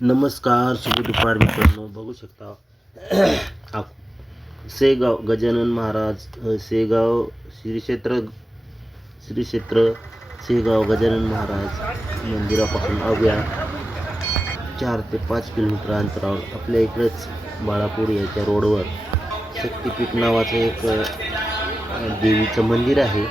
नमस्कार शुभ दुपार मित्रांनो बघू शकता. सेगाव गजानन महाराज सेगाव श्री क्षेत्र श्री क्षेत्र सेगाव गजानन महाराज मंदिरापासून अवघ्या चार ते पाच किलोमीटर अंतरावर आपल्या इकडेच बाळापूर याच्या रोडवर शक्तिपीठ नावाचं एक देवीचं मंदिर आहे.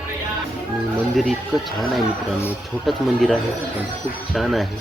मंदिर इतकं छान आहे मित्रांनो छोटंच मंदिर आहे पण खूप छान आहे.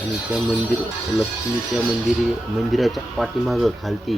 आणि त्या मंदिर लक्ष्मीच्या मंदिर मंदिराच्या पाठीमागं खालती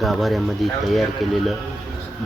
गाभाऱ्यामध्ये तयार केलेलं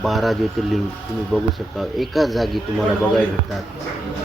बारा ज्योतिर्लिंग तुम्ही बघू शकता. एकाच जागी तुम्हाला बघायला भेटतात.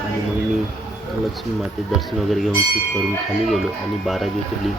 आणि मग मी लक्ष्मी माते दर्शन वगैरे घेऊन शूट करून खाली गेलो आणि बारा ज्योतिर्लिंग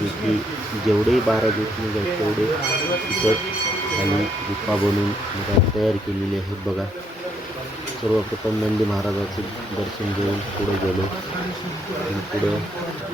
की जेवढे बारा ज्योतिर्लिंग आहेत तेवढे तिथं खाली गुफा बनवून तयार केलेली आहेत बघा. सर्वप्रथम नंदी महाराजाचे दर्शन घेऊन पुढे गेलो. आणि पुढं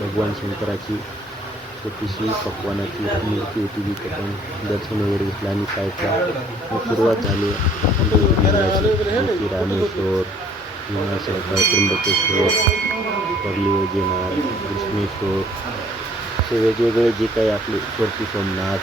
भगवान शंकराची छोटीशी पकवानाची मूर्ती होती जी पण दर्शन वगैरे घेतलं आणि साईडला सुरुवात झाली. रामेश्वर भीमाशंकर त्र्यंबकेश्वर परली वैजनाथ कृष्णेश्वर असे वेगवेगळे जे काही आपले स्वरती सोमनाथ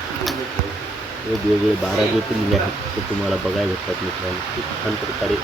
वेगवेगळे बारा ज्योतिर्लिंग आहेत ते तुम्हाला बघायला भेटतात मित्रांनो. खूप छान प्रकारे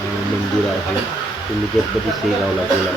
मंदिर आहे. तुम्ही गणपती शेगावला गेला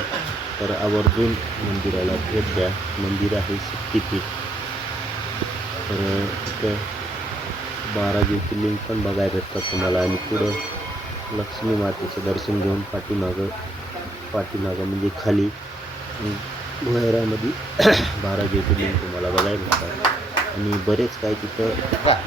तर आवर्जून मंदिराला भेट द्या. मंदिर आहे शक्तिपीठ तर तिथं बारा ज्योतिर्लिंग पण बघायला भेटतात तुम्हाला. आणि पुढं लक्ष्मी मातेचं दर्शन घेऊन पाठीमागं पाठीमागं म्हणजे खाली अं, भुयारामध्ये बारा ज्योतिर्लिंग तुम्हाला बघायला भेटतात. आणि बरेच काही तिथं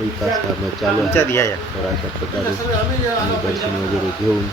विकास कामं चालू आहेत. तर अशा प्रकारे आम्ही दर्शन वगैरे घेऊन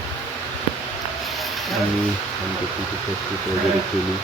आम्ही आमची तिथे प्रस्तुत वगैरे केली.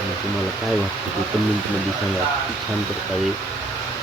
आणि तुम्हाला काय वाटतं ते कमेंटमध्ये सांगा. छान प्रकारे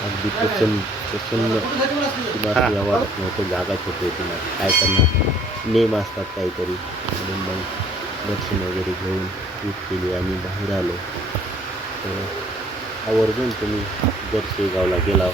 अगदी प्रसन्न प्रसन्न या वाटत नव्हतं जागा छोटी ना. काय करणार? नेम असतात काहीतरी. म्हणून मग दर्शन वगैरे घेऊन ट्रीप केली आणि बाहेर आलो. तर आवर्जून तुम्ही जर शेगावला गेला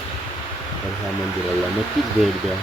तर ह्या मंदिराला नक्कीच भेट द्या.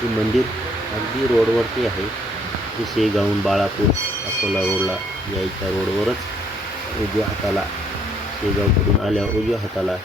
हे मंदिर अगदी रोडवरती आहे. ते शेगावून बाळापूर अकोला रोडला यायच्या रोडवरच उजव्या हाताला शेगावकडून आल्यावर उजव्या हाताला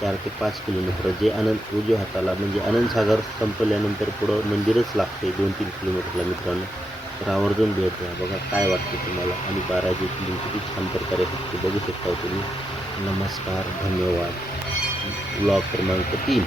चार ते पाच किलोमीटर. जे आनंद उजव्या हाताला म्हणजे आनंदसागर संपल्यानंतर पुढं मंदिरच लागते दोन तीन किलोमीटरला मित्रांनो. तर आवर्जून भेट द्या. बघा काय वाटते तुम्हाला. आणि बाराजी किती छान प्रकारे बघू शकता तुम्ही. नमस्कार धन्यवाद. ब्लॉग क्रमांक तीन.